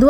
দু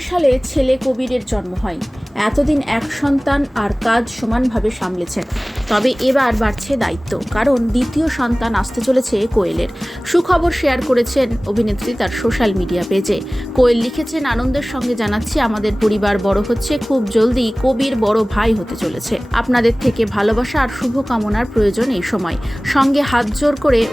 সালে ছেলে কবিরের জন্ম হয়। এতদিন এক সন্তান আর কাজ সমানভাবে সামলেছেন। তবে এবার বাড়ছে দায়িত্ব, কারণ দ্বিতীয় সন্তান আসতে চলেছে কোয়েলের। সুখবর শেয়ার করেছেন অভিনেত্রী তার সোশ্যাল মিডিয়া পেজে। কোয়েল লিখেছেন, আনন্দের সঙ্গে জানাচ্ছি, আমাদের পরিবার বড় হচ্ছে, খুব জলদি কবির বড় ভাই হতে চলেছে। আপনাদের থেকে ভালোবাসা আর শুভকামনার প্রয়োজন এই সময়। সঙ্গে হাত জোর করে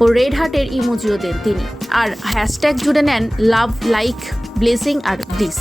ও রেড হার্টের ইমোজিও দেন তিনি। আর হ্যাশট্যাগ জুড়ে নেন লাভ লাইক ব্লেসিং আর দিস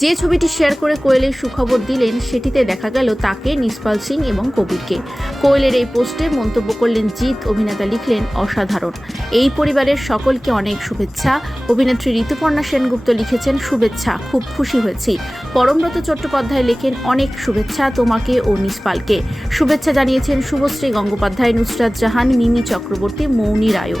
যে ছবিটি শেয়ার করে কোয়েলের সুখবর দিলেন, সেটিতে দেখা গেল তাকে নিষ্পাল সিং এবং কবিরকে। কোয়েলের এই পোস্টে মন্তব্য করলেন জিৎ, অভিনেতা লিখলেন, অসাধারণ। এই পরিবারের সকলকে অনেক শুভেচ্ছা। অভিনেত্রী ঋতুপর্ণা সেনগুপ্ত লিখেছেন, শুভেচ্ছা, খুব খুশি হয়েছি। পরমব্রত চট্টোপাধ্যায় লেখেন, অনেক শুভেচ্ছা তোমাকে ও নিষ্পালকে। শুভেচ্ছা জানিয়েছেন শুভশ্রী গঙ্গোপাধ্যায়, নুসরাত জাহান, মিমি চক্রবর্তী, মৌনি রায়ও।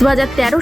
দু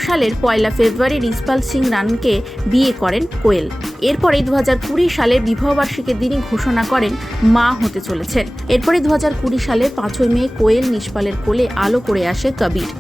সালের পয়লা ফেব্রুয়ারি নিষ্পাল সিং রানকে বিয়ে করেন কোয়েল। এরপরে দু কুড়ি সালে বিবাহবার্ষিকীর দিনই ঘোষণা করেন মা হতে চলেছেন। এরপরে দু হাজার কুড়ি সালে পাঁচই মে কোয়েল নিষ্পালের কোলে আলো করে আসে কবির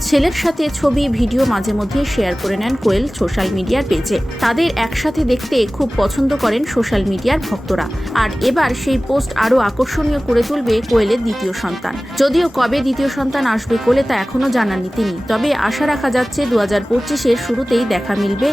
ছেলের সাথে ছবি, ভিডিও মাঝে মধ্যে শেয়ার করে নেন কোয়েল সোশ্যাল মিডিয়ার পেজে। তাদের একসাথে দেখতে খুব পছন্দ করেন সোশ্যাল মিডিয়ার ভক্তরা। আর এবার সেই পোস্ট আরও আকর্ষণীয় করে তুলবে কোয়েলের দ্বিতীয় সন্তান। যদিও কবে দ্বিতীয় সন্তান আসবে কোলে তা এখনও জানাননি তিনি। তবে আশা রাখা যাচ্ছে দু হাজার পঁচিশের শুরুতেই দেখা মিলবে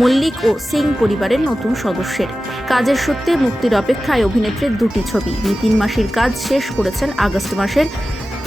মল্লিক ও সিং পরিবারের নতুন সদস্যের। কাজের সূত্রে মুক্তির অপেক্ষায় অভিনেত্রীর দুটি ছবি। তিন মাসের কাজ শেষ করেছেন আগস্ট মাসের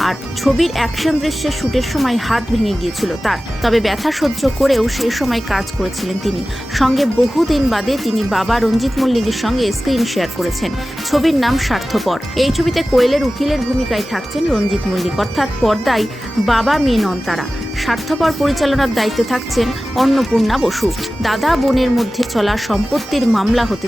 আর ছবির অ্যাকশন দৃশ্যে শুটের সময় হাত ভেঙে গিয়েছিল তার। তবে ব্যথা সহ্য করেও সে সময় কাজ করেছিলেন তিনি। সঙ্গে বহুদিন বাদে তিনি বাবা রঞ্জিত মল্লিকের সঙ্গে স্ক্রিন শেয়ার করেছেন। ছবির নাম স্বার্থপর। এই ছবিতে কোয়েলের উকিলের ভূমিকায় থাকছেন রঞ্জিত মল্লিক। অর্থাৎ পর্দায় বাবা মেয়ে নন তারা। স্বার্থপর পরিচালনার দায়িত্বে থাকছেন অন্নপূর্ণা বসু। দাদা বোনের মধ্যে চলা সম্পত্তির মামলা হতে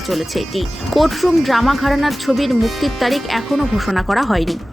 চলেছে এটি। কোর্টরুম ড্রামা ঘরানার ছবির মুক্তির তারিখ এখনও ঘোষণা করা হয়নি।